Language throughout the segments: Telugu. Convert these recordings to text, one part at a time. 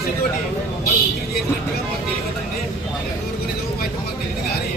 ఓహార్ మనం చేసినట్టుగా మాకు తెలియదండి. ఎవరికి నిజమో అయితే మాకు తెలియదు కానీ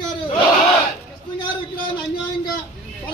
గారు.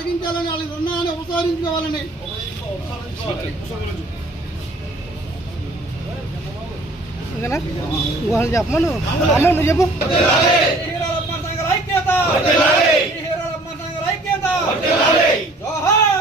తొలగించాలని వాళ్ళ రుణాన్ని ఉపసంహరించుకోవాలని చెప్పమను. అమ్మ నువ్వు చెప్పు.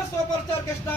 Super star Krishna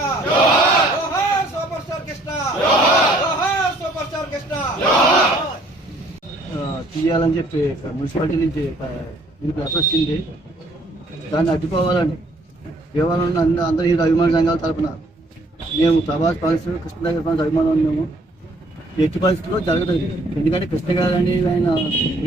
super star Krishna జోహార్ సూపర్ స్టార్ కృష్ణ ఆ, తీయాలని చెప్పి మున్సిపాలిటీ నుంచి దీనికి లెటర్ వచ్చింది దాన్ని అడ్డుకోవాలని కేవలం అన్ని అందరూ హీరో అభిమాన సంఘాల తరపున మేము ప్రభాస్ ఫాన్స్ కృష్ణ దగ్గర ఫాన్స్ అభిమానం మేము ఎట్టి పరిస్థితుల్లో జరగదు ఎందుకంటే కృష్ణ గారు అని ఆయన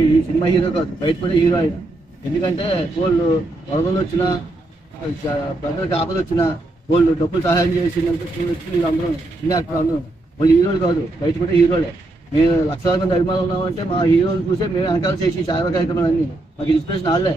ఈ సినిమా హీరో కాదు. బయట కూడా హీరో ఆయన. ఎందుకంటే వాళ్ళు వరదలు వచ్చినా ప్రజలకు ఆపద వచ్చినా వాళ్ళు డబ్బులు సహాయం చేసినందుకు వ్యక్తులు అందరూ సినిమా యాక్టర్ అందరం. వాళ్ళు హీరోలు కాదు. బయట కూడా హీరోలే. మేము లక్షలాది మంది అభిమానులు ఉన్నామంటే మా హీరోలు చూసే మేము వెనకాల చేసి సేవా కార్యక్రమాలన్నీ మాకు ఇన్స్పిరేషన్ వాళ్ళే.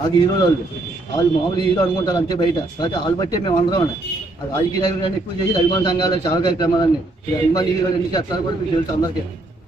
మాకు హీరోలు వాళ్ళు వాళ్ళు మామూలు హీరో అనుకుంటారు అంతే బయట. కాబట్టి వాళ్ళు బట్టే మేము అందరం ఉన్నాయి. అది రాజకీయ నాయకులు ఎక్కువ చేసి అభిమాన సంఘాలు చాలా కార్యక్రమాలన్నీ ఈ అభిమాన హీరోలు ఎందుకు చేస్తారు కూడా మీకు తెలుసు అందరికీ.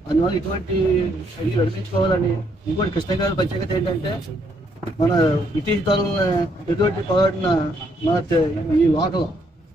అందువల్ల ఇటువంటి ఇది నడిపించుకోవాలని ఇంకోటి కృష్ణ గారి ప్రత్యేకత ఏంటంటే మన బ్రిటిష్ దళాలను ఎటువంటి పోరాడిన మన ఈ లోకల్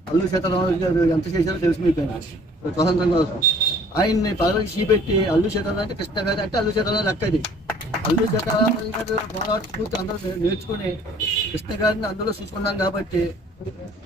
అల్లు సీతారామరాజు గారు ఎంత చేశారో తెలిసి మీకు. స్వతంత్రం కోసం. ఆయన్ని పదవికి చీపెట్టి అల్లు సీతారామరాజు అంటే కృష్ణ గారు అంటే అల్లు సీతారామరాజు లెక్కది అల్లు సీతారామరాజు గారు పోరాట స్ఫూర్తి అందరూ నేర్చుకుని కృష్ణ గారిని అందులో చూసుకున్నాం కాబట్టి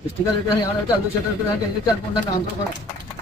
కృష్ణ గారి విగ్రహం ఏమంటే అల్లు సీతారామరాజు విగ్రహం అంటే ఎందుకు అనుకుంటాను అందరూ కూడా.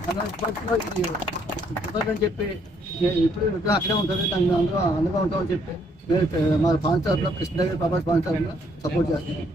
అందరూ ఇప్పట్లో ఇది చెప్పి ఇప్పుడు విగ్రహం అక్కడే ఉంటుంది దాన్ని అందరూ అందంగా ఉంటామని చెప్పి మా ఫాన్స్ తరఫున కృష్ణ గారి బాబా ఫాన్స్ సపోర్ట్ చేస్తున్నాం.